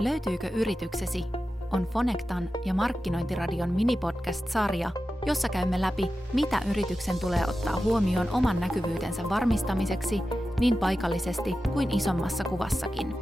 Löytyykö yrityksesi? On Fonectan ja Markkinointiradion minipodcast-sarja, jossa käymme läpi, mitä yrityksen tulee ottaa huomioon oman näkyvyytensä varmistamiseksi niin paikallisesti kuin isommassa kuvassakin.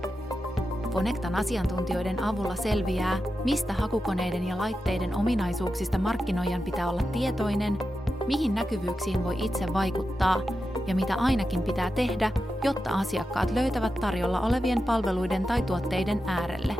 Fonectan asiantuntijoiden avulla selviää, mistä hakukoneiden ja laitteiden ominaisuuksista markkinoijan pitää olla tietoinen, mihin näkyvyyksiin voi itse vaikuttaa ja mitä ainakin pitää tehdä, jotta asiakkaat löytävät tarjolla olevien palveluiden tai tuotteiden äärelle.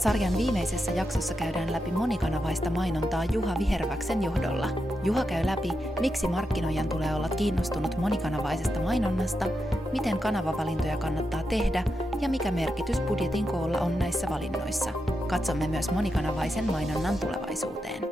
Sarjan viimeisessä jaksossa käydään läpi monikanavaista mainontaa Juha Viherväksen johdolla. Juha käy läpi, miksi markkinoijan tulee olla kiinnostunut monikanavaisesta mainonnasta, miten kanavavalintoja kannattaa tehdä ja mikä merkitys budjetin koolla on näissä valinnoissa. Katsomme myös monikanavaisen mainonnan tulevaisuuteen.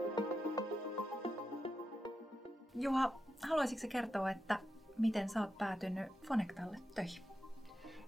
Haluaisitko kertoa, että miten sä oot päätynyt Fonectalle töihin?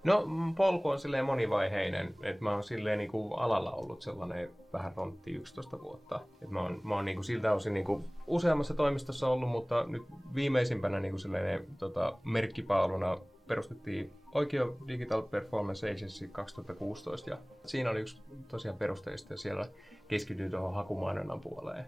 No polku on silleen monivaiheinen, että mä oon silleen niin kuin alalla ollut sellainen vähän rontti 11 vuotta. Et mä oon, mä oon niin kuin siltä osin niin kuin useammassa toimistossa ollut, mutta nyt viimeisimpänä niin kuin silleen, tota, merkkipaaluna perustettiin Oikeo Digital Performance Agency 2016 ja siinä oli yksi tosiaan perusteista ja siellä keskityin tuohon hakumainonnan puoleen.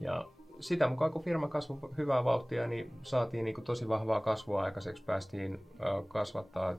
Ja sitä mukaan kun firma kasvoi hyvää vauhtia, niin saatiin niin kuin tosi vahvaa kasvua aikaiseksi. Päästiin kasvattaa,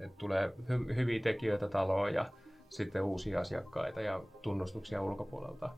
että tulee hy- hyviä tekijöitä taloon ja sitten uusia asiakkaita ja tunnustuksia ulkopuolelta.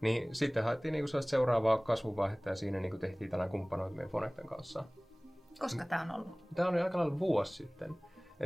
Niin sitten haettiin niin kuin seuraavaa kasvuvaihetta ja siinä niin kuin tehtiin tällainen kumppanointi meidän Fonecten kanssa. Koska tämä on ollut? Tämä on aika lailla vuosi sitten.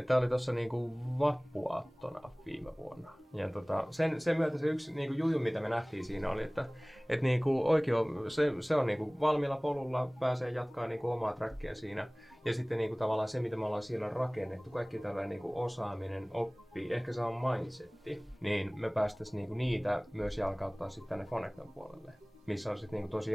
Tämä oli tuossa niinku vappuaattona viime vuonna. Ja tota, sen, sen myötä se yksi niinku juju, mitä me nähtiin siinä oli, että et niinku oikeo, se, se on niinku valmiilla polulla, pääsee jatkaa niinku omaa trackia siinä. Ja sitten niinku tavallaan se, mitä me ollaan siellä rakennettu, kaikki tällainen niinku osaaminen, oppii, ehkä se on mindsetti, niin me päästäisiin niinku niitä myös jalkauttaa sitten tänne Fonectan puolelle, missä on sitten niinku tosi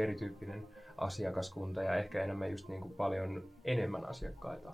erityyppinen asiakaskunta ja ehkä enemmän just niinku paljon enemmän asiakkaita.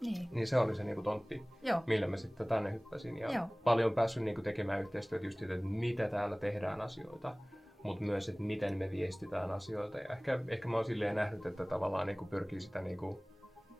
Niin. niin se oli se niinku tontti, Joo. millä mä sitten tänne hyppäsin. Ja Joo. paljon päässyt niinku tekemään yhteistyötä just siitä, että mitä täällä tehdään asioita, mutta myös, että miten me viestitään asioita. Ja ehkä, ehkä mä oon silleen nähnyt, että tavallaan niinku pyrkii sitä niinku,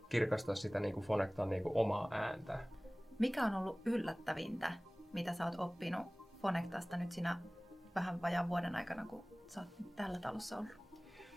kirkastaa sitä niinku Fonectan niinku omaa ääntä. Mikä on ollut yllättävintä, mitä sä oot oppinut Fonectasta nyt siinä vähän vajaan vuoden aikana, kun sä oot tällä talossa ollut?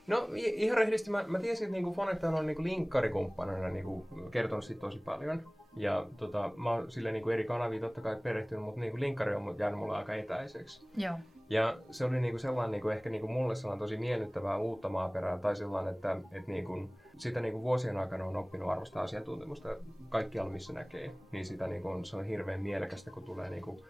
No ihan rehellisesti mä, mä tiesin, että niinku Fonectan on niinku linkkarikumppanina niinku kertonut siitä tosi paljon. Ja tota, mä oon sille niinku eri kanavia totta kai perehtynyt, mutta niinku linkkari on jäänyt mulle aika etäiseksi. Joo. Ja se oli niinku sellainen niinku ehkä niinku mulle sellainen tosi miellyttävää uutta maaperää tai sellainen, että et niinku, sitä niinku vuosien aikana on oppinut arvostaa asiantuntemusta kaikkialla missä näkee. Niin sitä niinku on, se on hirveän mielekästä, kun tulee niinku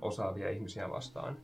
osaavia ihmisiä vastaan.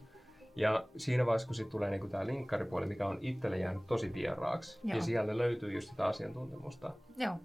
Ja siinä vaiheessa, kun sitten tulee niinku tämä linkkaripuoli, mikä on itselle jäänyt tosi vieraaksi, Joo. ja sieltä löytyy just sitä asiantuntemusta. Joo.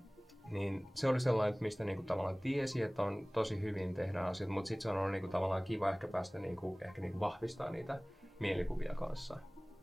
Niin se oli sellainen, mistä niinku tavallaan tiesi, että on tosi hyvin tehdä asiat, mutta sitten se on ollut niinku tavallaan kiva ehkä päästä niinku, ehkä niinku vahvistaa niitä mielikuvia kanssa.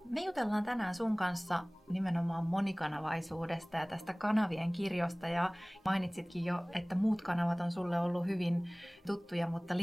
Me jutellaan tänään sun kanssa nimenomaan monikanavaisuudesta ja tästä kanavien kirjosta. Ja mainitsitkin jo, että muut kanavat on sulle ollut hyvin tuttuja, mutta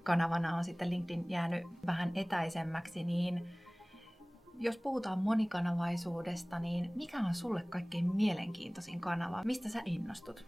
linkkarikanavana on sitten LinkedIn jäänyt vähän etäisemmäksi. Niin jos puhutaan monikanavaisuudesta, niin mikä on sulle kaikkein mielenkiintoisin kanava? Mistä sä innostut?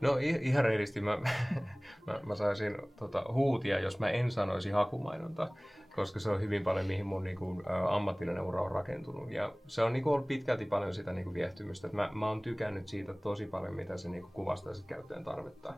No ihan reilusti mä, mä, mä saisin tota, huutia, jos mä en sanoisi hakumainonta koska se on hyvin paljon mihin mun niin kuin, ammatillinen ura on rakentunut. Ja se on niin kuin, ollut pitkälti paljon sitä niin kuin, viehtymystä. Mä, mä oon tykännyt siitä tosi paljon, mitä se niin kuin, kuvastaa sit käyttäjän tarvetta.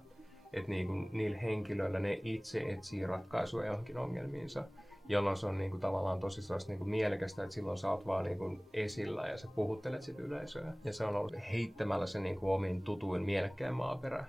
Että niin kuin, niillä henkilöillä ne itse etsii ratkaisuja johonkin ongelmiinsa jolloin se on niin kuin, tavallaan tosi sellaista niin kuin, mielekästä, että silloin sä oot vaan niin kuin, esillä ja sä puhuttelet sit yleisöä. Ja se on ollut heittämällä se niin kuin, omin tutuin mielekkään maaperä.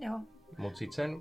Joo. Mutta sitten sen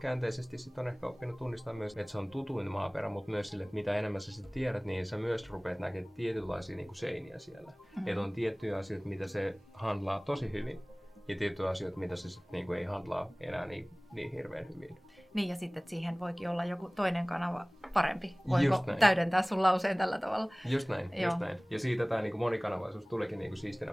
käänteisesti sit on ehkä oppinut tunnistaa myös, että se on tutuin maaperä, mutta myös sille, että mitä enemmän sä sitten tiedät, niin sä myös rupeat näkemään tietynlaisia niin kuin seiniä siellä. Mm-hmm. Että on tiettyjä asioita, mitä se handlaa tosi hyvin, ja tiettyjä asioita, mitä se sitten niin kuin ei handlaa enää niin, niin hirveän hyvin. Niin ja sitten, että siihen voikin olla joku toinen kanava parempi. Voiko täydentää sun lauseen tällä tavalla? Just näin, Joo. just näin. Ja siitä tämä niinku monikanavaisuus tulikin niinku siistinä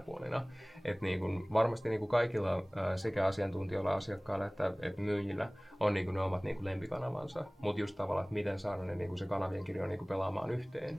puolena. Että niinku, varmasti niinku kaikilla ää, sekä asiantuntijoilla, asiakkailla että, että myyjillä on niinku ne omat niinku lempikanavansa. Mutta just tavallaan, että miten saada ne niinku se kanavien kirjo niinku pelaamaan yhteen.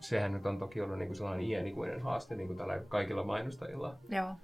Sehän nyt on toki ollut niinku sellainen iänikuinen haaste niinku tällä kaikilla mainostajilla. Joo.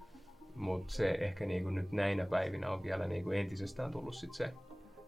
Mutta se ehkä niinku nyt näinä päivinä on vielä niinku entisestään tullut sit se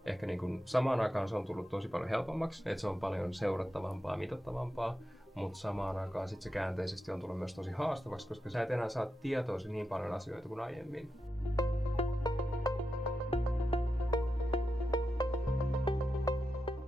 ehkä niin kuin samaan aikaan se on tullut tosi paljon helpommaksi, että se on paljon seurattavampaa, mitattavampaa, mutta samaan aikaan sitten se käänteisesti on tullut myös tosi haastavaksi, koska sä et enää saa tietoisi niin paljon asioita kuin aiemmin.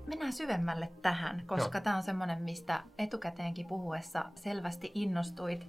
Mennään syvemmälle tähän, koska tämä on semmoinen, mistä etukäteenkin puhuessa selvästi innostuit.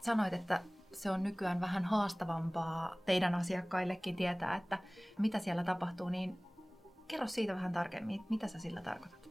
Sanoit, että se on nykyään vähän haastavampaa teidän asiakkaillekin tietää, että mitä siellä tapahtuu, niin kerro siitä vähän tarkemmin, mitä sä sillä tarkoitat?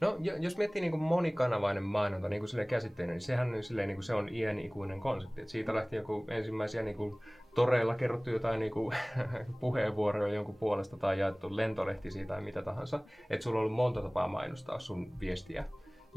No, jos miettii niin kuin monikanavainen mainonta niin kuin käsitteenä, niin sehän silleen, niin kuin se on iän ikuinen konsepti. Et siitä lähti joku ensimmäisiä niin kuin, toreilla kerrottu jotain niin kuin, puheenvuoroja jonkun puolesta tai jaettu lentolehti siitä tai mitä tahansa. Että sulla on ollut monta tapaa mainostaa sun viestiä.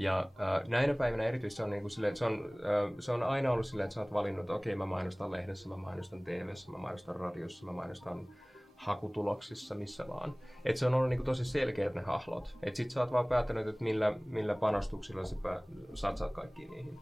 Ja äh, näinä päivinä erityisesti se on, niin kuin silleen, se, on, äh, se on aina ollut silleen, että sä oot valinnut, että okei, okay, mä mainostan lehdessä, mä mainostan TVssä, mä mainostan radiossa, mä mainostan hakutuloksissa, missä vaan. Et se on ollut niinku tosi selkeät ne hahlot. Et sit sä oot vaan päättänyt, että millä, millä panostuksilla sä pää, satsaat kaikkiin niihin.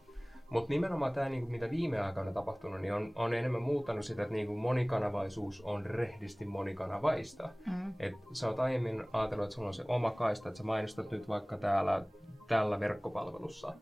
Mutta nimenomaan tämä, niinku, mitä viime aikoina tapahtunut, niin on, on enemmän muuttanut sitä, että niinku monikanavaisuus on rehdisti monikanavaista. Mm. Et sä oot aiemmin ajatellut, että sulla on se oma kaista, että sä mainostat nyt vaikka täällä, tällä verkkopalvelussa.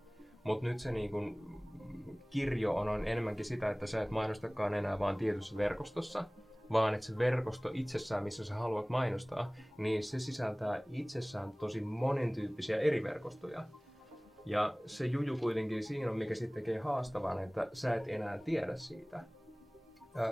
Mutta nyt se niinku, kirjo on, on enemmänkin sitä, että sä et mainostakaan enää vaan tietyssä verkostossa, vaan että se verkosto itsessään, missä sä haluat mainostaa, niin se sisältää itsessään tosi monentyyppisiä eri verkostoja. Ja se juju kuitenkin siinä on, mikä sitten tekee haastavan, että sä et enää tiedä siitä.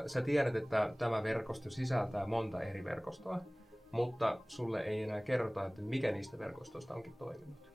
Sä tiedät, että tämä verkosto sisältää monta eri verkostoa, mutta sulle ei enää kerrota, että mikä niistä verkostoista onkin toiminut.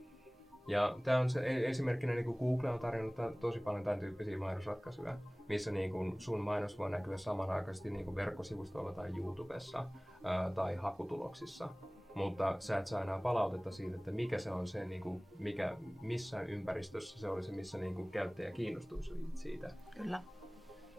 Ja tämä on se e- esimerkkinä, niin kuin Google on tarjonnut tosi paljon tämän tyyppisiä mainosratkaisuja, missä niin kuin sun mainos voi näkyä samanaikaisesti niin kuin verkkosivustolla tai YouTubessa ää, tai hakutuloksissa. Mutta sä et saa enää palautetta siitä, että mikä se on se, niin kuin, mikä, missä ympäristössä se oli se, missä niin kuin käyttäjä kiinnostuisi siitä. Kyllä.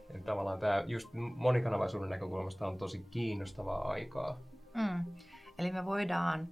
Eli tavallaan tämä just monikanavaisuuden näkökulmasta on tosi kiinnostavaa aikaa. Mm. Eli me voidaan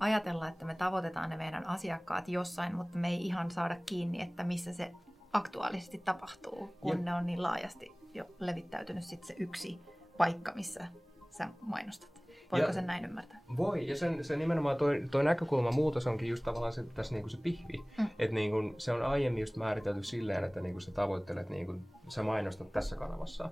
ajatella, että me tavoitetaan ne meidän asiakkaat jossain, mutta me ei ihan saada kiinni, että missä se aktuaalisesti tapahtuu, kun ja. ne on niin laajasti jo levittäytynyt sit se yksi paikka, missä sä mainostat. Voiko ja, sen näin ymmärtää? Voi, ja sen, se nimenomaan toi, toi näkökulma muutos onkin just tavallaan se, tässä niinku se pihvi. Mm. Että niinku, se on aiemmin just määritelty silleen, että niinku sä tavoittelet, niinku, sä mainostat tässä kanavassa.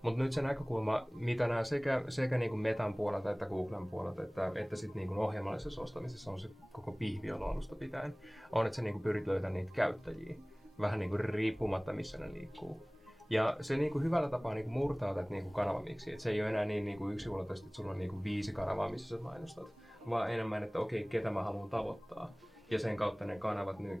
Mutta nyt se näkökulma, mitä nämä sekä, sekä niin kuin Metan puolelta että Googlen puolelta, että, että sitten niin kuin ohjelmallisessa ostamisessa on se koko pihvi on alusta pitäen, on, että sä niin kuin pyrit löytämään niitä käyttäjiä, vähän niin kuin riippumatta missä ne liikkuu. Ja se niin kuin hyvällä tapaa niin kuin murtaa tätä niin kuin kanavamiksi. että se ei ole enää niin, niin kuin yksinhuoltaisesti, että sulla on niin kuin viisi kanavaa, missä sä mainostat, vaan enemmän, että okei, ketä mä haluan tavoittaa. Ja sen kautta ne kanavat niin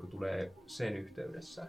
kuin tulee sen yhteydessä.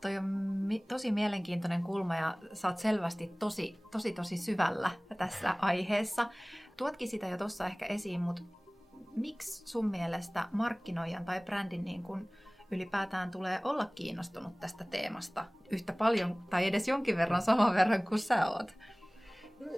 Toi on mi- tosi mielenkiintoinen kulma ja sä oot selvästi tosi, tosi, tosi syvällä tässä aiheessa. Tuotkin sitä jo tuossa ehkä esiin, mutta miksi sun mielestä markkinoijan tai brändin niin kun ylipäätään tulee olla kiinnostunut tästä teemasta yhtä paljon tai edes jonkin verran saman verran kuin sä oot?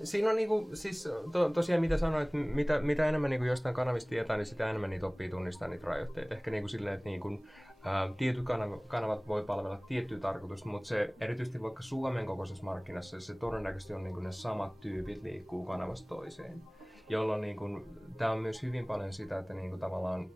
Siinä on niinku, siis to, tosiaan mitä sanoit, mitä, mitä enemmän niinku jostain kanavista tietää, niin sitä enemmän niitä oppii tunnistaa niitä rajoitteita. Ehkä niinku silleen, että niinku, ää, tietyt kanavat, voi palvella tiettyä tarkoitusta, mutta se erityisesti vaikka Suomen kokoisessa markkinassa, se todennäköisesti on niinku ne samat tyypit liikkuu kanavasta toiseen jolloin niin kuin, tämä on myös hyvin paljon sitä, että niin kuin tavallaan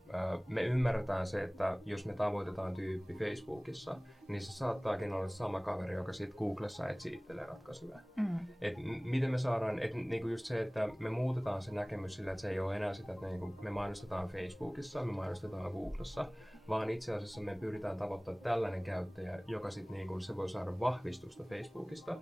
me ymmärretään se, että jos me tavoitetaan tyyppi Facebookissa, niin se saattaakin olla sama kaveri, joka sitten Googlessa etsii itselleen ratkaisuja. Mm. Et miten me saadaan, että niin kuin just se, että me muutetaan se näkemys sillä, että se ei ole enää sitä, että niin kuin me mainostetaan Facebookissa, me mainostetaan Googlessa, vaan itse asiassa me pyritään tavoittamaan tällainen käyttäjä, joka sitten niin kuin se voi saada vahvistusta Facebookista,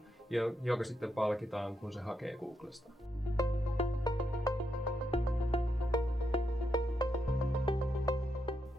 joka sitten palkitaan, kun se hakee Googlesta.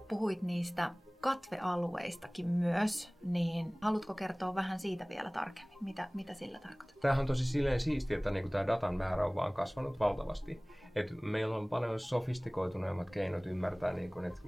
puhuit niistä katvealueistakin myös, niin haluatko kertoa vähän siitä vielä tarkemmin? Mitä, mitä sillä tarkoittaa? Tämähän on tosi silleen siistiä, että niinku tämä datan määrä on vaan kasvanut valtavasti. Et meillä on paljon sofistikoituneemmat keinot ymmärtää, niinku, että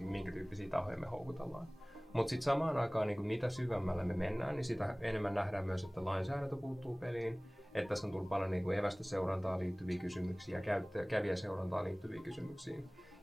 minkä tyyppisiä tahoja me houkutellaan. Mutta sitten samaan aikaan, niin mitä syvemmälle me mennään, niin sitä enemmän nähdään myös, että lainsäädäntö puuttuu peliin. Että tässä on tullut paljon niin kuin evästä seurantaa liittyviä kysymyksiä, kävijäseurantaa liittyviä kysymyksiä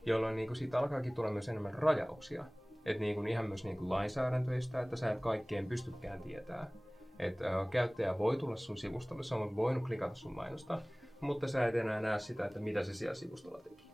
jolloin niin kuin siitä alkaakin tulla myös enemmän rajauksia. Että niin kuin ihan myös niin kuin lainsäädäntöistä, että sä et kaikkeen pystykään tietää. Että äh, käyttäjä voi tulla sun sivustolle, se on voinut klikata sun mainosta, mutta sä et enää näe sitä, että mitä se siellä sivustolla teki.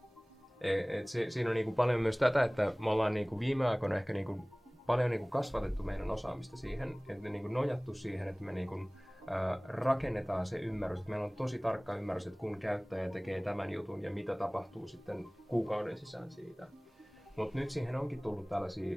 Et se, siinä on niin kuin paljon myös tätä, että me ollaan niin kuin viime aikoina ehkä niin kuin paljon niin kuin kasvatettu meidän osaamista siihen, että niin kuin nojattu siihen, että me niin kuin, ää, rakennetaan se ymmärrys, että meillä on tosi tarkka ymmärrys, että kun käyttäjä tekee tämän jutun ja mitä tapahtuu sitten kuukauden sisään siitä. Mutta nyt siihen onkin tullut tällaisia,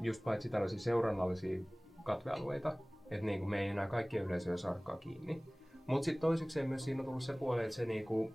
just paitsi tällaisia seurannallisia katvealueita, että niin kuin me ei enää kaikkia yleisöjä saarkkaa kiinni. Mutta sitten toisekseen myös siinä on tullut se puoli, että se niin kuin,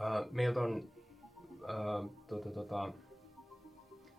ää, meiltä on, ää, tota, tota,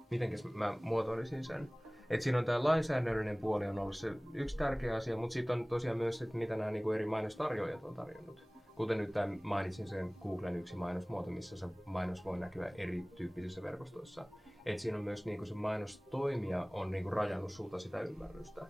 mitenkäs mä muotoilisin sen, et siinä on tämä lainsäädännöllinen puoli on ollut se yksi tärkeä asia, mutta sitten on tosiaan myös se, että mitä nämä niinku eri mainostarjoajat on tarjonnut. Kuten nyt tämän mainitsin sen Googlen yksi mainosmuoto, missä se mainos voi näkyä erityyppisissä verkostoissa. Et siinä on myös niinku se mainostoimija on niinku rajannut sulta sitä ymmärrystä.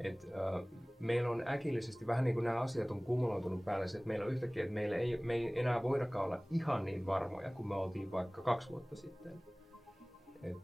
Et, äh, meillä on äkillisesti vähän niin kuin nämä asiat on kumuloitunut päälle, että meillä on yhtäkkiä, että meillä ei, me ei enää voidakaan olla ihan niin varmoja kuin me oltiin vaikka kaksi vuotta sitten. Et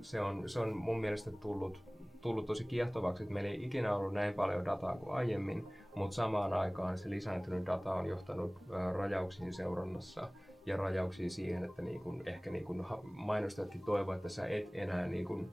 se, on, se on mun mielestä tullut, tullut tosi kiehtovaksi, että meillä ei ikinä ollut näin paljon dataa kuin aiemmin, mutta samaan aikaan se lisääntynyt data on johtanut rajauksiin seurannassa ja rajauksiin siihen, että niin kun, ehkä niin kun mainostajatkin toivovat, että sä et enää niin kun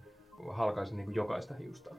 halkaisi niin kun jokaista hiusta.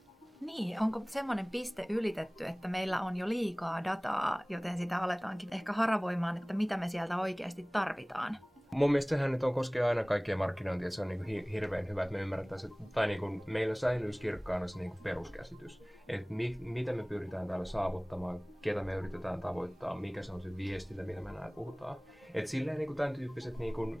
Niin, onko semmoinen piste ylitetty, että meillä on jo liikaa dataa, joten sitä aletaankin ehkä haravoimaan, että mitä me sieltä oikeasti tarvitaan? Mun mielestä sehän nyt on koskee aina kaikkia markkinointia, että se on niin kuin hirveän hyvä, että me ymmärretään se, tai niin kuin meillä säilyisi kirkkaana se niin kuin peruskäsitys, että mi, mitä me pyritään täällä saavuttamaan, ketä me yritetään tavoittaa, mikä se on se viestillä, mitä me näin puhutaan. Et silleen niin kuin tämän tyyppiset, niin kuin,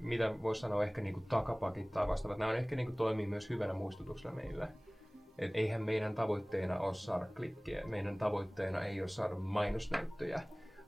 mitä voisi sanoa ehkä niin kuin takapakit tai vastaavat, nämä on ehkä niin kuin toimii myös hyvänä muistutuksella meillä. Et eihän meidän tavoitteena ole saada klikkejä, meidän tavoitteena ei ole saada mainosnäyttöjä,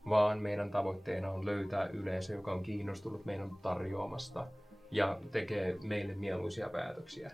vaan meidän tavoitteena on löytää yleisö, joka on kiinnostunut meidän tarjoamasta ja tekee meille mieluisia päätöksiä.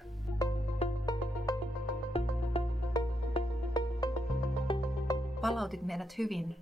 Palautit meidät hyvin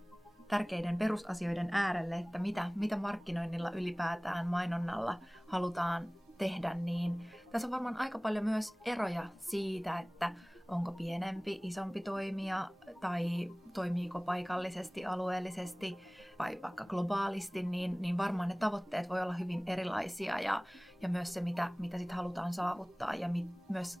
tärkeiden perusasioiden äärelle, että mitä, mitä markkinoinnilla ylipäätään mainonnalla halutaan tehdä, niin tässä on varmaan aika paljon myös eroja siitä, että onko pienempi, isompi toimija tai toimiiko paikallisesti, alueellisesti vai vaikka globaalisti, niin, niin varmaan ne tavoitteet voi olla hyvin erilaisia ja, ja myös se, mitä, mitä sit halutaan saavuttaa ja mi, myös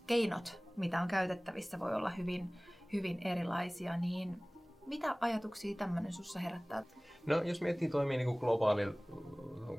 keinot, mitä on käytettävissä, voi olla hyvin, hyvin erilaisia. Niin mitä ajatuksia tämmöinen sinussa herättää? No jos miettii toimii niin globaalilla,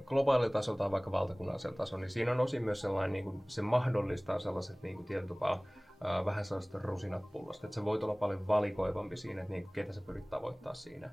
globaalilla tasolla tai vaikka valtakunnallisella tasolla, niin siinä on osin myös sellainen, niin kuin, se mahdollistaa sellaiset niin kuin tietyllä tapaa äh, vähän sellaista rusinat pullosta. Että se voi olla paljon valikoivampi siinä, että niin, ketä sä pyrit tavoittaa siinä.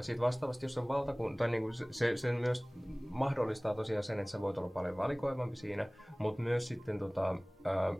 Sitten vastaavasti, jos on valtakunta, tai niin se, se myös mahdollistaa tosiaan sen, että sä voit olla paljon valikoivampi siinä, mutta myös sitten tota,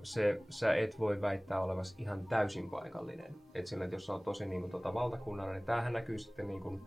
se, sä et voi väittää olevasi ihan täysin paikallinen. Et sillä, että jos sä oot tosi niin kuin, tota, valtakunnallinen, niin tämähän näkyy sitten niin kuin,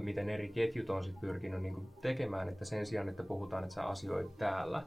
miten eri ketjut on sit pyrkinyt niin kuin, tekemään, että sen sijaan, että puhutaan, että sä asioit täällä,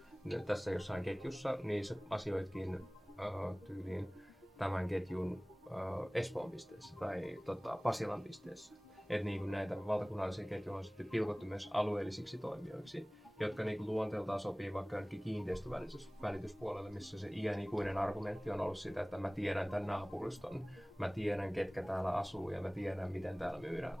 tässä jossain ketjussa, niin sä asioitkin uh, tyyliin tämän ketjun uh, Espoon pisteessä tai tota, Pasilan pisteessä. Että niin näitä valtakunnallisia ketjuja on sitten pilkottu myös alueellisiksi toimijoiksi, jotka niin luonteeltaan sopii vaikka jonnekin kiinteistövälityspuolelle, missä se iän ikuinen argumentti on ollut sitä, että mä tiedän tämän naapuriston, mä tiedän ketkä täällä asuu ja mä tiedän miten täällä myydään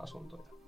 asuntoja.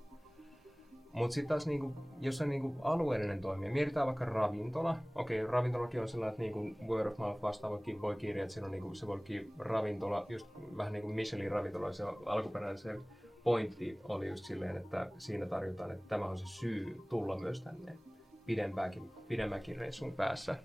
Mutta sitten taas niinku, jos on niinku alueellinen toimija, mietitään vaikka ravintola. Okei, okay, ravintolakin on sellainen, että niinku word of mouth vastaavakin voi kirjaa, että siinä on niinku, se voi ravintola, just vähän niin kuin Michelin ravintola, se alkuperäinen se pointti oli just silleen, että siinä tarjotaan, että tämä on se syy tulla myös tänne pidempäänkin, pidemmänkin reissun päässä.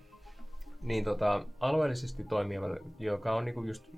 Niin tota, alueellisesti toimiva, joka on niinku just,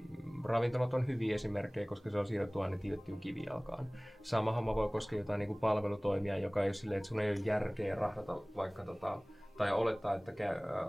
ravintolat on hyviä esimerkkejä, koska se on siirretty aina tiettyyn kivijalkaan. Sama homma voi koskea jotain niinku palvelutoimia, joka ei ole silleen, että sun ei ole järkeä rahdata vaikka tota, tai olettaa, että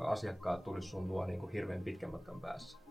asiakkaat tulisi sun luo niinku hirveän pitkän matkan päässä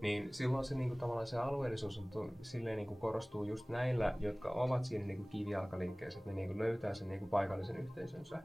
niin silloin se niinku, tavallaan se alueellisuus on, silleen niinku, korostuu just näillä, jotka ovat siinä niinku, kivijalkalinkkeissä, että ne niinku, löytää sen niinku, paikallisen yhteisönsä.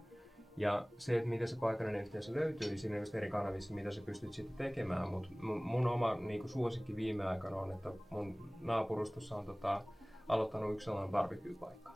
Ja se, että miten se paikallinen yhteisö löytyy, niin siinä on eri kanavissa, mitä sä pystyt sitten tekemään. Mutta mun oma niinku, suosikki viime aikoina on, että mun naapurustossa on tota, aloittanut yksi sellainen barbecue-paikka.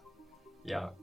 Ja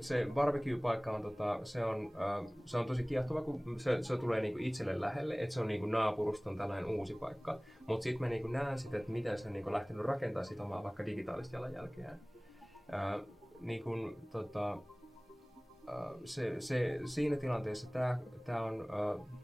se barbecue-paikka on, tota, se on, äh, se on tosi kiehtova, kun se, se tulee niinku itselle lähelle, että se on niinku naapuruston tällainen uusi paikka. Mutta sitten mä niinku näen sitä, että miten se on niinku lähtenyt rakentamaan sitä omaa vaikka digitaalista jalanjälkeään. Äh, niin kun, tota, se, se, siinä tilanteessa tämä, tämä on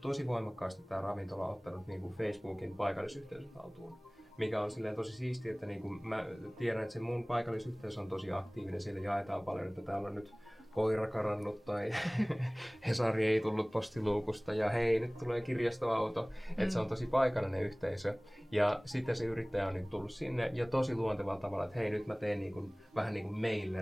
tosi voimakkaasti tämä ravintola ottanut niin kuin Facebookin paikallisyhteisöt haltuun mikä on silleen tosi siistiä, että niin kuin mä tiedän, että se mun paikallisyhteisö on tosi aktiivinen, siellä jaetaan paljon, että täällä on nyt koira karannut tai Hesari ei tullut postiluukusta ja hei, nyt tulee kirjastoauto. Mm. Että se on tosi paikallinen yhteisö. Ja sitten se yrittäjä on niin tullut sinne ja tosi luontevalla tavalla, että hei, nyt mä teen niin kuin, vähän niin kuin meille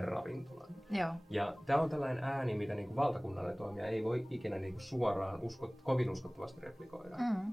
ravintolan. Joo. Ja tämä on tällainen ääni, mitä niin kuin valtakunnallinen toimija ei voi ikinä niin kuin suoraan uskot, kovin uskottavasti replikoida. Mm.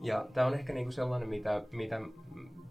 Ja tämä on ehkä niinku sellainen, mitä, mitä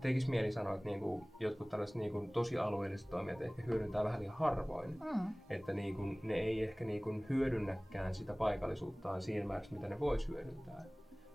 tekisi mieli sanoa, että niinku jotkut tällaiset niinku tosi alueelliset toimijat ehkä hyödyntää vähän liian harvoin. Mm. Että niinku, ne ei ehkä niinku hyödynnäkään sitä paikallisuuttaan siinä määrässä, mitä ne vois hyödyntää.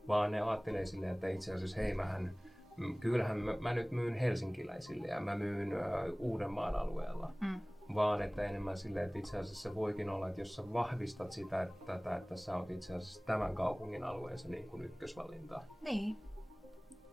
Vaan ne ajattelee silleen, että itse asiassa hei mähän, kyllähän mä, mä nyt myyn helsinkiläisille ja mä myyn uh, Uudenmaan alueella. Mm vaan että enemmän silleen, että itse asiassa voikin olla, että jos sä vahvistat sitä, että, tätä, että sä oot itse asiassa tämän kaupungin alueensa niin kuin ykkösvalinta. Niin.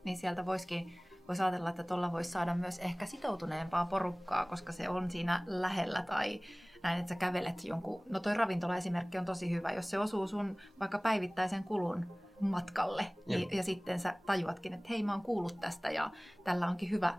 Niin sieltä voisikin voisi ajatella, että tuolla voisi saada myös ehkä sitoutuneempaa porukkaa, koska se on siinä lähellä tai näin, että sä kävelet jonkun, no toi ravintola-esimerkki on tosi hyvä, jos se osuu sun vaikka päivittäisen kulun matkalle ja, niin, ja sitten sä tajuatkin, että hei mä oon kuullut tästä ja tällä onkin hyvä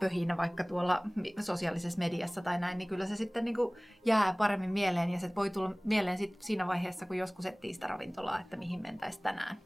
pöhinä vaikka tuolla sosiaalisessa mediassa tai näin, niin kyllä se sitten niin kuin jää paremmin mieleen ja se voi tulla mieleen sit siinä vaiheessa, kun joskus etsii sitä ravintolaa, että mihin mentäisiin tänään.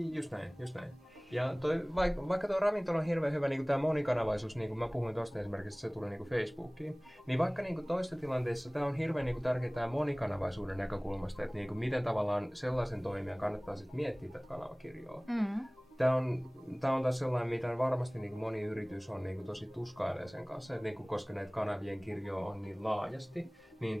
Just näin, just näin. Ja toi, vaikka, vaikka tuo ravintola on hirveän hyvä, niin tämä monikanavaisuus, niin kuin mä puhuin tuosta esimerkiksi, se tulee niin kuin Facebookiin, niin vaikka niin kuin toista tilanteessa tämä on hirveän niin tärkeää tämä monikanavaisuuden näkökulmasta, että niin kuin miten tavallaan sellaisen toimijan kannattaa sitten miettiä tätä kanavakirjoa. Mm. Tämä on, tämä on taas sellainen, mitä varmasti niin kuin moni yritys on niin kuin tosi tuskailee sen kanssa, että niin kuin, koska näitä kanavien kirjoa on niin laajasti, niin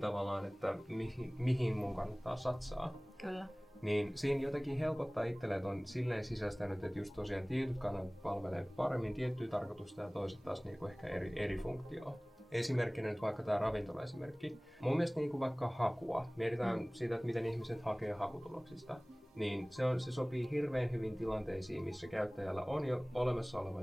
tavallaan, että mihin, mihin mun kannattaa satsaa. Kyllä. Niin siinä jotenkin helpottaa itselleen, että on silleen sisäistänyt, että just tosiaan tietyt kanavat palvelee paremmin tiettyä tarkoitusta ja toiset taas niin kuin ehkä eri, eri funktioa. Esimerkkinä nyt vaikka tämä ravintola-esimerkki. Mun mielestä niin kuin vaikka hakua. Mietitään mm. siitä, että miten ihmiset hakee hakutuloksista niin se, on, se sopii hirveän hyvin tilanteisiin, missä käyttäjällä on jo olemassa oleva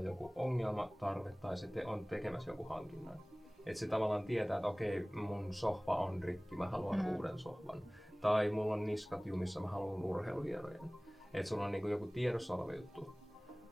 joku ongelma, tarve tai se te, on tekemässä joku hankinnan. Että se tavallaan tietää, että okei, mun sohva on rikki, mä haluan mm. uuden sohvan. Tai mulla on niskat jumissa, mä haluan urheiluhierojen. Että sulla on niinku joku tiedossa oleva juttu.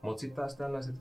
Mutta sitten taas tällaiset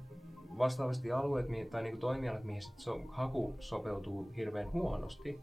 vastaavasti alueet tai niinku toimialat, mihin sit so, haku sopeutuu hirveän huonosti,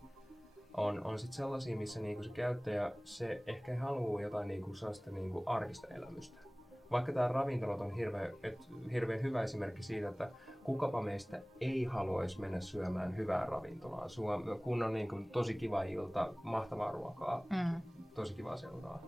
on, on sit sellaisia, missä niinku se käyttäjä se ehkä haluaa jotain niinku sellaista niinku arkista elämystä. Vaikka tämä ravintolat on hirveän, et, hirveän hyvä esimerkki siitä, että kukapa meistä ei haluaisi mennä syömään hyvää ravintolaa, kun on niinku tosi kiva ilta, mahtavaa ruokaa, mm. Tosi kiva seuraa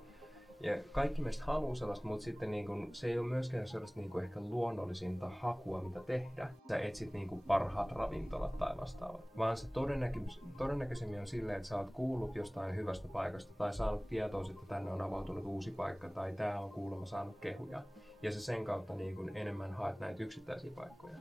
ja kaikki meistä haluaa sellaista, mutta sitten niin kun, se ei ole myöskään sellaista niin kun ehkä luonnollisinta hakua, mitä tehdä. Sä etsit niin kun parhaat ravintolat tai vastaavat. Vaan se todennäkö- todennäköisemmin on silleen, että sä oot kuullut jostain hyvästä paikasta tai saanut tietoa, että tänne on avautunut uusi paikka tai tämä on kuulemma saanut kehuja. Ja se sen kautta niin kun enemmän haet näitä yksittäisiä paikkoja.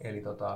Eli tota,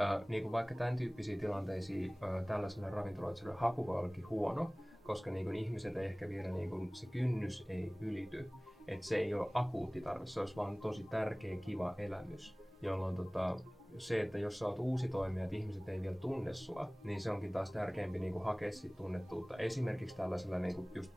äh, niin kuin vaikka tämän tyyppisiä tilanteisiin äh, tällaiselle ravintoloitselle haku voi huono, koska niin kuin ihmiset ei ehkä vielä, niin kuin, se kynnys ei ylity. Että se ei ole akuutti tarve, se olisi vaan tosi tärkeä, kiva elämys, jolloin tota, se, että jos sä oot uusi toimija, että ihmiset ei vielä tunne sua, niin se onkin taas tärkeämpi niin kuin hakea sit tunnettuutta. Esimerkiksi tällaisella niin kuin just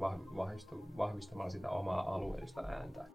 vahvistamalla sitä omaa alueellista ääntä.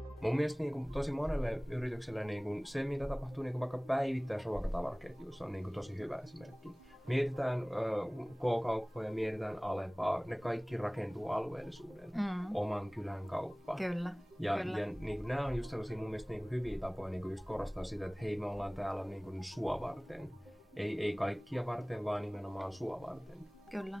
Mun mielestä niin kuin, tosi monelle yritykselle niin kuin, se, mitä tapahtuu niin kuin vaikka päivittäisruokatavaraketjuissa, on niin kuin, tosi hyvä esimerkki. Mietitään äh, K-kauppoja, mietitään Alepaa, ne kaikki rakentuu alueellisuudelle. Mm. Oman kylän kauppa. Kyllä. Ja, kyllä. ja niin kuin, nämä on just sellaisia mun mielestä niin kuin, hyviä tapoja niin kuin, just korostaa sitä, että hei me ollaan täällä niin kuin, sua varten. Ei, ei kaikkia varten, vaan nimenomaan sua varten. Kyllä.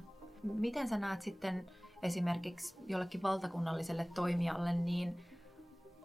Miten sä näet sitten esimerkiksi jollekin valtakunnalliselle toimijalle, niin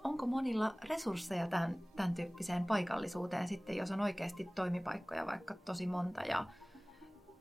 onko monilla resursseja tämän, tämän tyyppiseen paikallisuuteen sitten, jos on oikeasti toimipaikkoja vaikka tosi monta ja,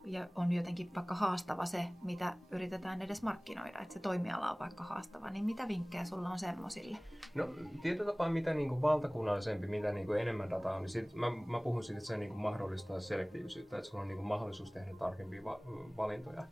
ja on jotenkin vaikka haastava se, mitä yritetään edes markkinoida, että se toimiala on vaikka haastava, niin mitä vinkkejä sulla on semmoisille? No tietyllä tapaa mitä niin kuin valtakunnallisempi, mitä niin kuin enemmän dataa on, niin sit, mä, mä puhun siitä, että se niin kuin mahdollistaa selektiivisyyttä, että sulla on niin kuin mahdollisuus tehdä tarkempia va- valintoja.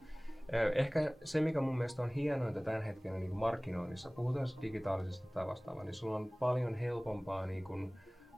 Ehkä se, mikä mun mielestä on hienointa tämän hetken niin markkinoinnissa, puhutaan digitaalisesta tai vastaavaa, niin sulla on paljon helpompaa niin kuin,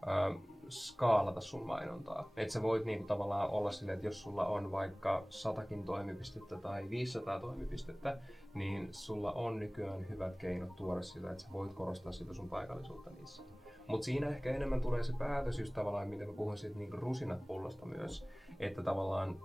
äh, skaalata sun mainontaa. Että sä voit niinku tavallaan olla silleen, että jos sulla on vaikka satakin toimipistettä tai 500 toimipistettä, niin sulla on nykyään hyvät keinot tuoda sitä, että sä voit korostaa sitä sun paikallisuutta niissä. Mutta siinä ehkä enemmän tulee se päätös just tavallaan, miten mä puhun siitä niinku rusinat pullosta myös, että tavallaan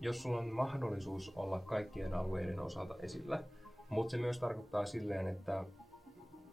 jos sulla on mahdollisuus olla kaikkien alueiden osalta esillä, mutta se myös tarkoittaa silleen, että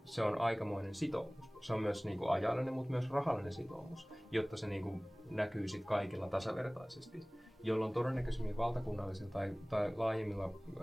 se on aikamoinen sitoumus. Se on myös niin kuin ajallinen, mutta myös rahallinen sitoumus, jotta se niin kuin näkyy sit kaikilla tasavertaisesti. Jolloin todennäköisemmin valtakunnallisilla tai, tai laajemmilla ö,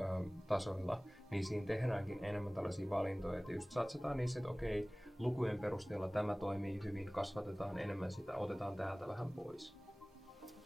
tasoilla, niin siinä tehdäänkin enemmän tällaisia valintoja, että just satsataan niissä, että okei, lukujen perusteella tämä toimii hyvin, kasvatetaan enemmän sitä, otetaan täältä vähän pois.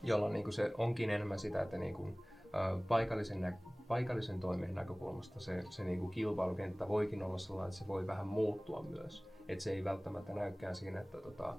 Jolloin niin kuin se onkin enemmän sitä, että niin kuin, ö, paikallisen nä- paikallisen toimen näkökulmasta se, se niin kuin kilpailukenttä voikin olla sellainen, että se voi vähän muuttua myös. Että se ei välttämättä näykään siinä, että tota,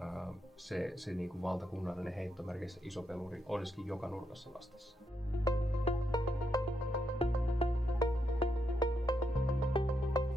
ää, se, se niin kuin valtakunnallinen heittomerkissä iso peluri olisikin joka nurkassa vastassa.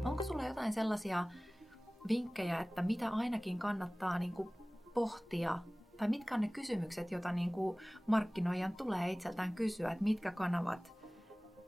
Onko sulla jotain sellaisia vinkkejä, että mitä ainakin kannattaa niin kuin pohtia tai mitkä on ne kysymykset, joita niin kuin markkinoijan tulee itseltään kysyä, että mitkä kanavat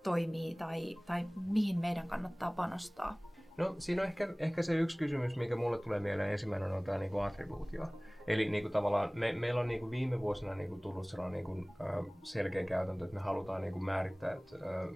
toimii tai, tai mihin meidän kannattaa panostaa? No siinä on ehkä, ehkä se yksi kysymys, mikä mulle tulee mieleen ensimmäinen on tämä niinku attribuutio. Eli niinku tavallaan me, meillä on niinku viime vuosina niinku tullut sellainen niinku, äh, selkeä käytäntö, että me halutaan niinku määrittää, että äh,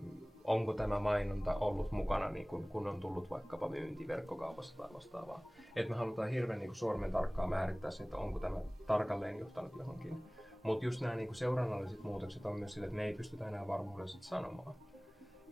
onko tämä mainonta ollut mukana, niin kun, kun on tullut vaikkapa myynti verkkokaupassa tai vastaavaa. Et me halutaan hirveän niin kuin sormen tarkkaan määrittää se, että onko tämä tarkalleen johtanut johonkin. Mutta just nämä niin seurannalliset muutokset on myös sille, että me ei pystytä enää varmuudessa sanomaan.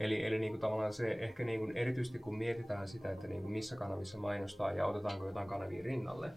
Eli, eli niin kuin tavallaan se ehkä niin kuin erityisesti kun mietitään sitä, että niin kuin missä kanavissa mainostaa ja otetaanko jotain kanavia rinnalle,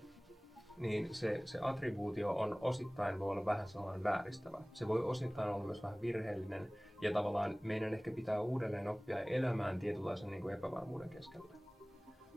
niin se, se attribuutio on osittain voi olla vähän sellainen vääristävä. Se voi osittain olla myös vähän virheellinen ja tavallaan meidän ehkä pitää uudelleen oppia elämään tietynlaisen niin kuin epävarmuuden keskellä.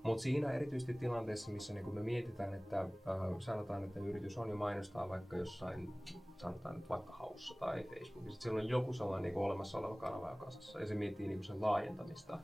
Mutta siinä erityisesti tilanteessa, missä niin me mietitään, että äh, sanotaan, että yritys on jo mainostaa vaikka jossain, sanotaan nyt vaikka haussa tai Facebookissa, siellä on joku sellainen niin olemassa oleva kanava jo kasassa ja se miettii niin sen laajentamista,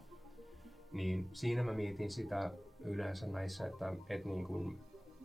niin siinä mä mietin sitä yleensä näissä, että, että niin kuin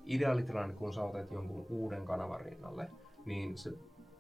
ideaalitilanne, kun sä otat jonkun uuden kanavan rinnalle, niin se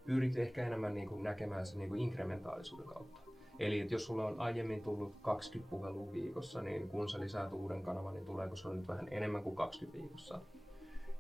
pyrit ehkä enemmän niin näkemään sen niin inkrementaalisuuden kautta. Eli että jos sulla on aiemmin tullut 20 puhelua viikossa, niin kun sä lisäät uuden kanavan, niin tuleeko sulla nyt vähän enemmän kuin 20 viikossa.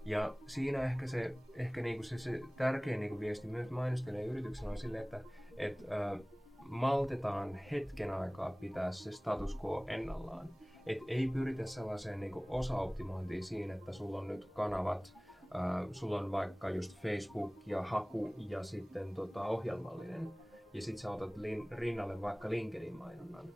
Ja siinä ehkä se, ehkä niinku se, se tärkein niinku viesti myös mainostajille ja on sille, että et, äh, maltetaan hetken aikaa pitää se status quo ennallaan. Et ei pyritä sellaiseen niinku osaoptimointiin siinä, että sulla on nyt kanavat, äh, sulla on vaikka just Facebook ja haku ja sitten tota, ohjelmallinen ja sitten sä otat lin, rinnalle vaikka LinkedIn-mainonnan,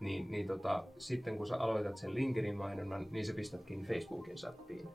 niin, niin tota, sitten kun sä aloitat sen LinkedIn-mainonnan, niin sä pistätkin Facebookin säppiin.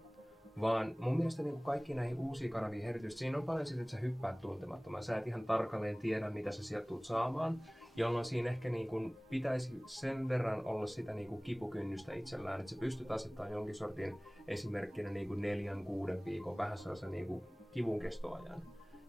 Vaan mun mielestä niin kaikki näihin uusiin kanaviin erityisesti, siinä on paljon sitä, että sä hyppäät tuntemattomaan. Sä et ihan tarkalleen tiedä, mitä sä sieltä tulet saamaan, jolloin siinä ehkä niin kuin pitäisi sen verran olla sitä niin kuin kipukynnystä itsellään, että sä pystyt asettamaan jonkin sortin esimerkkinä niin kuin neljän, kuuden viikon vähän sellaisen niin kuin kivun kestoajan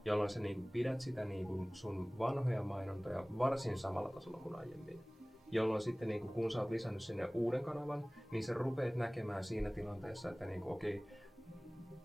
jolloin sä niin pidät sitä niin kuin sun vanhoja mainontoja varsin samalla tasolla kuin aiemmin. Jolloin sitten niin kuin, kun sä oot lisännyt sinne uuden kanavan, niin sä rupeat näkemään siinä tilanteessa, että niin kuin, okei,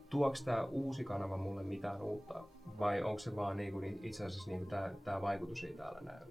tuoks tämä uusi kanava mulle mitään uutta, vai onko se vaan niin kuin, itse asiassa niin tämä vaikutus ei täällä näy.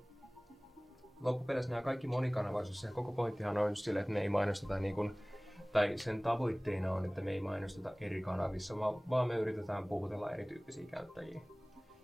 Loppupeleissä nämä kaikki monikanavaisuus, ja koko pointtihan on just sille, että me ei mainosteta niin kuin, tai sen tavoitteena on, että me ei mainosteta eri kanavissa, vaan me yritetään puhutella erityyppisiä käyttäjiä.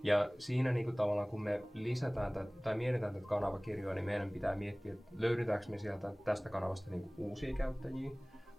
Ja siinä niin kuin tavallaan kun me lisätään tai, tai mietitään tätä kanavakirjoa, niin meidän pitää miettiä, että löydetäänkö me sieltä tästä kanavasta niin kuin uusia käyttäjiä,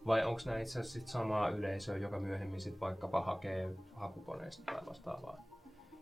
vai onko nämä itse asiassa sit samaa yleisöä, joka myöhemmin sit vaikkapa hakee hakukoneesta tai vastaavaa.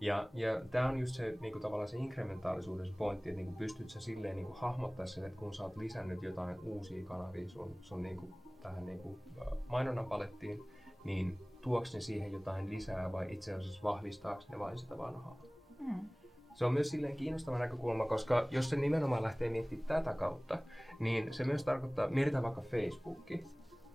Ja, ja tämä on just se niin kuin tavallaan se inkrementaalisuuden pointti, että niin kuin pystyt sä silleen niin kuin hahmottaa sen, että kun sä oot lisännyt jotain uusia kanavia sun, sun niin kuin, tähän niin kuin, mainonnan palettiin, niin tuoks ne siihen jotain lisää vai itse asiassa vahvistaako ne vain sitä vanhaa. Mm. Se on myös silleen kiinnostava näkökulma, koska jos se nimenomaan lähtee miettimään tätä kautta, niin se myös tarkoittaa, mietitään vaikka Facebookki.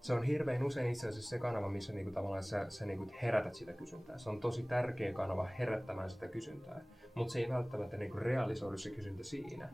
Se on hirveän usein itse asiassa se kanava, missä niinku tavallaan sä, sä niinku herätät sitä kysyntää. Se on tosi tärkeä kanava herättämään sitä kysyntää, mutta se ei välttämättä niinku realisoidu se kysyntä siinä.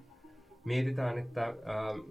Mietitään, että äh,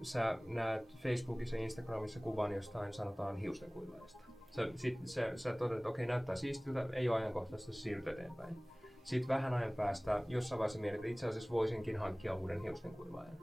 sä näet Facebookissa ja Instagramissa kuvan jostain, sanotaan hiustenkuivaajasta Sä, sit, sä, sä toteat, että okei, näyttää siistiltä, ei ole ajankohtaista, siirryt eteenpäin. Sitten vähän ajan päästä jossain vaiheessa mietit, että itse asiassa voisinkin hankkia uuden hiusten kuivaajan.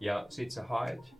Ja sit sä haet,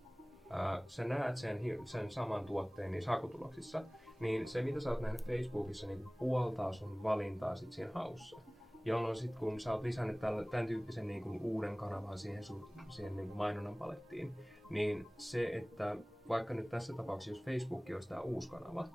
ää, sä näet sen, sen saman tuotteen niissä hakutuloksissa, niin se mitä sä oot nähnyt Facebookissa niin puoltaa sun valintaa sit siinä haussa. Jolloin sitten kun sä oot lisännyt tämän tyyppisen niin kuin uuden kanavan siihen, sun, siihen niin kuin mainonnan palettiin, niin se, että vaikka nyt tässä tapauksessa, jos Facebook olisi tämä uusi kanava,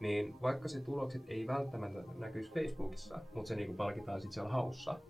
niin vaikka se tulokset ei välttämättä näkyisi Facebookissa, mutta se niin kuin palkitaan sitten siellä haussa,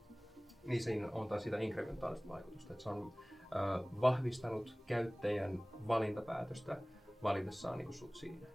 niin siinä on taas sitä inkrementaalista vaikutusta. Että se on äh, vahvistanut käyttäjän valintapäätöstä valitessaan niin kuin sut siinä.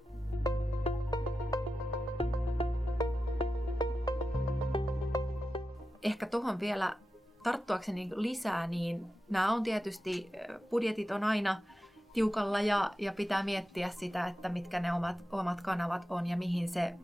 Ehkä tuohon vielä tarttuakseni lisää, niin nämä on tietysti, budjetit on aina tiukalla ja, ja pitää miettiä sitä, että mitkä ne omat, omat kanavat on ja mihin se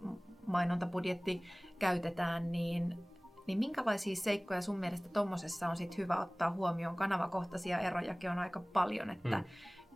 mainontabudjetti käytetään, niin, niin minkälaisia seikkoja sun mielestä tuommoisessa on sit hyvä ottaa huomioon? Kanavakohtaisia erojakin on aika paljon, että hmm.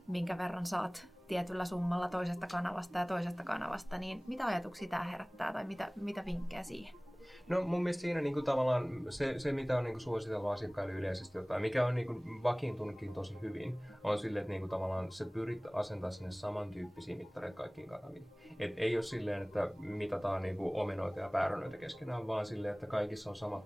minkä verran saat tietyllä summalla toisesta kanavasta ja toisesta kanavasta, niin mitä ajatuksia tämä herättää tai mitä, mitä vinkkejä siihen? No mun mielestä siinä niin kuin, tavallaan se, se, mitä on niin kuin, suositeltu asiakkaille yleisesti jotain, mikä on niin kuin, vakiintunutkin tosi hyvin, on sille, että niin kuin, tavallaan se pyrit asentaa sinne samantyyppisiä mittareita kaikkiin kanaviin. Et ei ole silleen, että mitataan niin kuin, omenoita ja päärönöitä keskenään, vaan silleen, että kaikissa on samat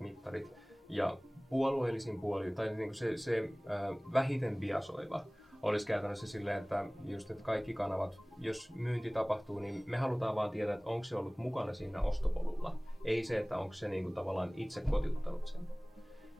mittarit ja puolueellisin puoli, tai niin kuin se, se äh, vähiten biasoiva olisi käytännössä silleen, että just, että kaikki kanavat, jos myynti tapahtuu, niin me halutaan vaan tietää, että onko se ollut mukana siinä ostopolulla. Ei se, että onko se niin kuin, tavallaan itse kotiuttanut sen.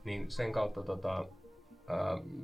Niin sen kautta tota,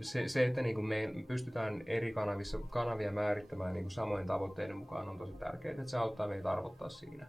se, se, että niin kuin me pystytään eri kanavissa, kanavia määrittämään niin kuin samoin tavoitteiden mukaan on tosi tärkeää, että se auttaa meitä arvottaa siinä.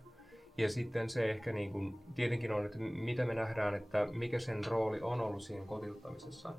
Ja sitten se ehkä niin kuin, tietenkin on, että mitä me nähdään, että mikä sen rooli on ollut siinä kotiuttamisessa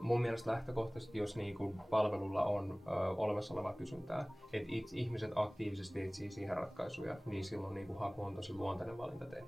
mun mielestä lähtökohtaisesti, jos niinku palvelulla on ö, olemassa olevaa kysyntää, että ihmiset aktiivisesti etsii siihen ratkaisuja, niin silloin niinku haku on tosi luontainen valinta tehdä.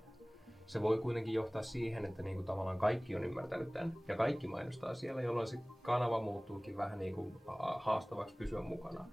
Se voi kuitenkin johtaa siihen, että niinku tavallaan kaikki on ymmärtänyt tämän ja kaikki mainostaa siellä, jolloin se kanava muuttuukin vähän niinku haastavaksi pysyä mukana.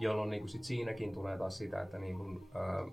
Jolloin niinku sit siinäkin tulee taas sitä, että niinku, ö,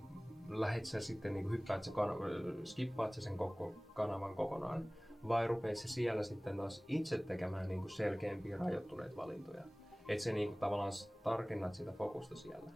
lähet sä sitten niinku hyppäät se kanava, skippaat sä sen koko kanavan kokonaan vai rupeat se siellä sitten taas itse tekemään niin kuin selkeämpiä rajoittuneita valintoja. Että se niin kuin tavallaan tarkennat sitä fokusta siellä.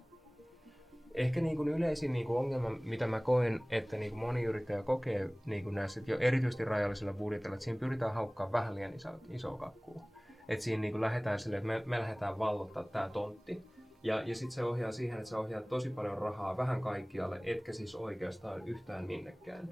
Ehkä niin kuin yleisin niin kuin ongelma, mitä mä koen, että niin kuin moni yrittäjä kokee niin kuin näissä jo erityisesti rajallisilla budjetilla, että siinä pyritään haukkaa vähän liian iso, iso kakkua. Että siinä niin kuin lähdetään silleen, että me, me lähdetään vallottaa tämä tontti. Ja, ja sitten se ohjaa siihen, että se ohjaa tosi paljon rahaa vähän kaikkialle, etkä siis oikeastaan yhtään minnekään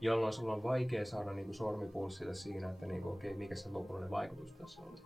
jolloin sulla on vaikea saada niin sormipulssille siinä, että niin kuin, okay, mikä se lopullinen vaikutus tässä oli.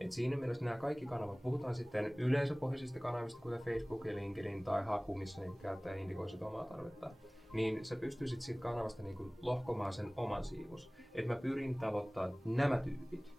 Et siinä mielessä nämä kaikki kanavat, puhutaan sitten yleisöpohjaisista kanavista, kuten Facebook ja LinkedIn tai Haku, missä niin käyttäjä indikoi sitä omaa tarvetta, niin sä pystyisit siitä kanavasta niin kuin lohkomaan sen oman siivus. Että mä pyrin tavoittamaan nämä tyypit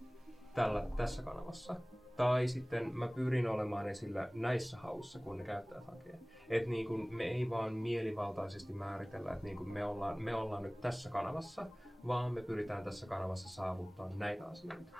tällä, tässä kanavassa. Tai sitten mä pyrin olemaan esillä näissä haussa, kun ne käyttäjät hakee. Että niin kuin me ei vaan mielivaltaisesti määritellä, että niin kuin me, ollaan, me ollaan nyt tässä kanavassa, vaan me pyritään tässä kanavassa saavuttaa näitä asioita.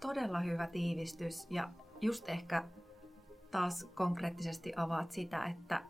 Todella hyvä tiivistys ja just ehkä taas konkreettisesti avaat sitä, että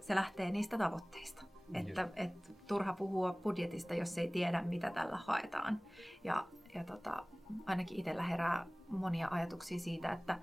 se lähtee niistä tavoitteista. Että, että turha puhua budjetista, jos ei tiedä, mitä tällä haetaan. Ja, ja tota, ainakin itsellä herää monia ajatuksia siitä, että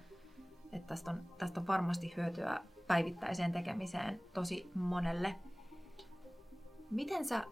että tästä on, tästä on varmasti hyötyä päivittäiseen tekemiseen tosi monelle. Miten sä,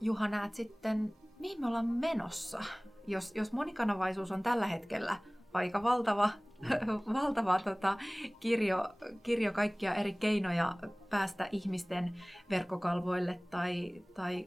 Juha, näet sitten, mihin me ollaan menossa? Jos, jos monikanavaisuus on tällä hetkellä aika valtava, valtava tota, kirjo, kirjo kaikkia eri keinoja päästä ihmisten verkkokalvoille tai, tai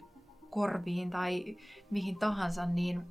korviin tai mihin tahansa, niin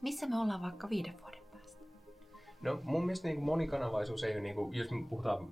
missä me ollaan vaikka viiden No mun mielestä niin monikanavaisuus ei ole, niin kuin, jos puhutaan,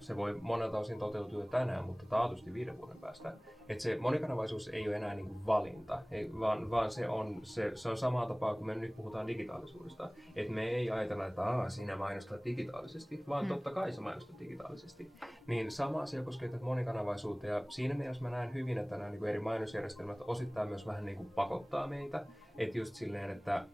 se voi monelta osin toteutua tänään, mutta taatusti viiden vuoden päästä. Että se monikanavaisuus ei ole enää niin kuin valinta, ei, vaan, vaan se, on, se, se on samaa tapaa kuin me nyt puhutaan digitaalisuudesta. Että me ei ajatella, että Aa, sinä mainostat digitaalisesti, vaan mm. totta kai sä mainostat digitaalisesti. Niin sama asia koskee tätä monikanavaisuutta ja siinä mielessä mä näen hyvin, että nämä niin kuin eri mainosjärjestelmät osittain myös vähän niin kuin pakottaa meitä. Että just silleen, että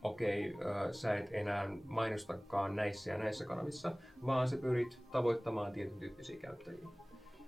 okei, äh, sä et enää mainostakaan näissä ja näissä kanavissa, vaan sä pyrit tavoittamaan tietyn tyyppisiä käyttäjiä.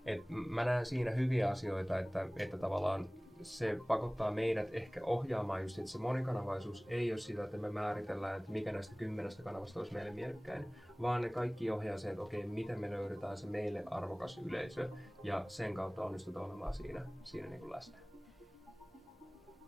Et mä näen siinä hyviä asioita, että, että tavallaan se pakottaa meidät ehkä ohjaamaan just, että se monikanavaisuus ei ole sitä, että me määritellään, että mikä näistä kymmenestä kanavasta olisi meille mielekkäin, vaan ne kaikki ohjaa se, että okei, miten me löydetään se meille arvokas yleisö ja sen kautta onnistutaan olemaan siinä, siinä niin kuin läsnä.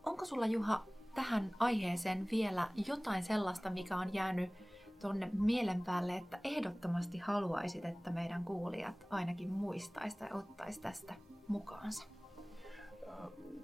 Onko sulla Juha tähän aiheeseen vielä jotain sellaista, mikä on jäänyt tuonne mielen päälle, että ehdottomasti haluaisit, että meidän kuulijat ainakin muistaisi tai ottaisi tästä mukaansa?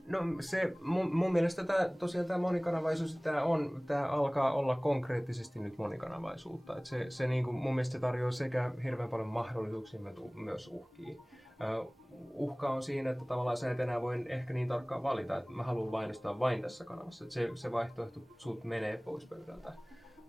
No se, mun, mun mielestä tämä, tosiaan tämä monikanavaisuus, tämä, on, tämä alkaa olla konkreettisesti nyt monikanavaisuutta. Et se, se niin kuin, mun mielestä tarjoaa sekä hirveän paljon mahdollisuuksia, myös uhkia. Uh, uhka on siinä, että tavallaan sä et enää voi ehkä niin tarkkaan valita, että mä haluan mainostaa vain tässä kanavassa. Et se, se vaihtoehto sut menee pois pöydältä.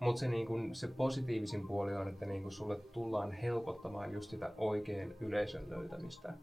Mutta se, niin kun, se positiivisin puoli on, että niin kun sulle tullaan helpottamaan just sitä oikean yleisön löytämistä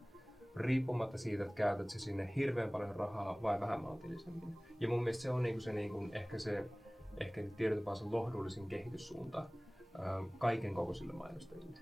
riippumatta siitä, että käytät se sinne hirveän paljon rahaa vai vähän maltillisemmin. Ja mun mielestä se on niinku se, niinku, ehkä se ehkä tietyllä se lohdullisin kehityssuunta ää, kaiken kokoisille mainostajille.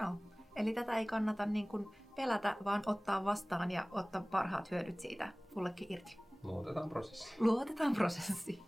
Joo. Eli tätä ei kannata niin kuin pelätä, vaan ottaa vastaan ja ottaa parhaat hyödyt siitä kullekin irti. Luotetaan prosessi. Luotetaan prosessi.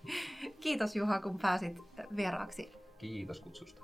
Kiitos Juha, kun pääsit vieraaksi. Kiitos kutsusta.